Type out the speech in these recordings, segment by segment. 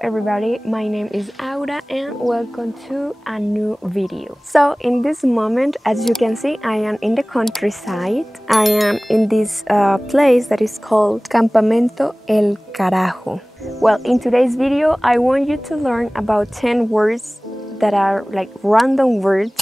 everybody, my name is Aura and welcome to a new video. So in this moment, as you can see, I am in the countryside. I am in this uh, place that is called Campamento El Carajo. Well, in today's video, I want you to learn about 10 words that are like random words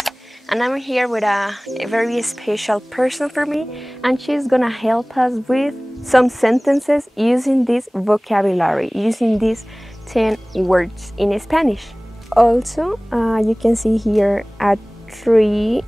and I'm here with a, a, very special person for me and she's gonna help us with some sentences using this vocabulary, using these 10 words in Spanish. Also, uh, you can see here a tree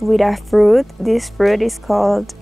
with a fruit. This fruit is called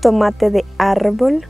tomate de árbol.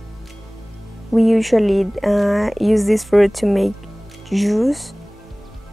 We usually uh, use this fruit to make juice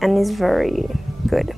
and it's very good.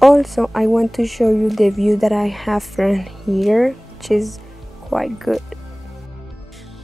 Also, I want to show you the view that I have from here, which is quite good.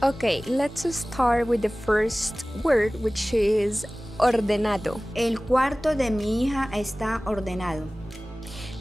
Okay, let's start with the first word, which is ordenado. El cuarto de mi hija está ordenado.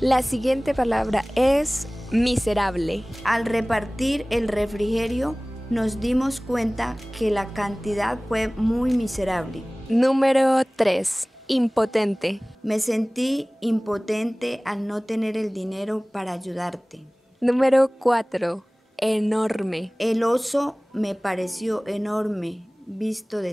La siguiente palabra es miserable. Al repartir el refrigerio, nos dimos cuenta que la cantidad fue muy miserable. Número 3. Impotente. Me sentí impotente al no tener el dinero para ayudarte. Número 4. Enorme. El oso me pareció enorme visto de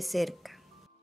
cerca.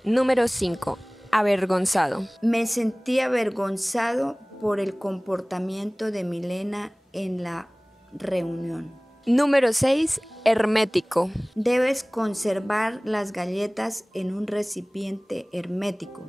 Número 5. Avergonzado. Me sentí avergonzado por el comportamiento de Milena en la reunión. Número 6. Hermético. Debes conservar las galletas en un recipiente hermético.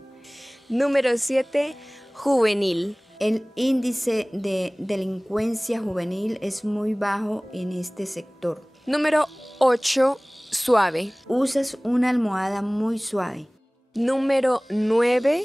Número 7. Juvenil. El índice de delincuencia juvenil es muy bajo en este sector. Número 8. Suave. Usas una almohada muy suave. Número 9.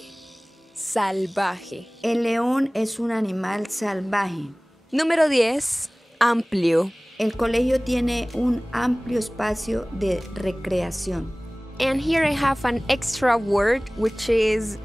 Salvaje. El león es un animal salvaje. Número 10. Amplio. El colegio tiene un amplio espacio de recreación. And here I have an extra word which is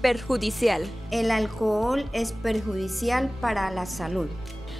perjudicial. El alcohol es perjudicial para la salud.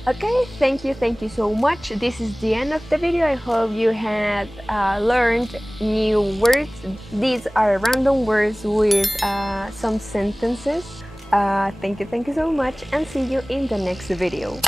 Okay, thank you, thank you so much. This is the end of the video. I hope you had uh, learned new words. These are random words with uh, some sentences. Uh, thank you, thank you so much and see you in the next video.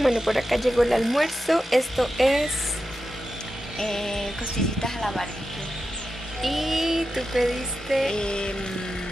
Bueno, por acá llegó el almuerzo. Esto es eh, costillitas a la. Y tú pediste... Eh,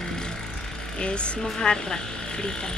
es mojarra frita.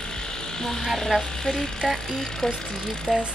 Mojarra frita y costillitas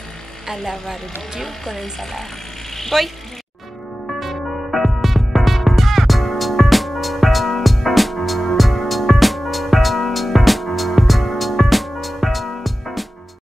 a la barbecue con ensalada. Voy.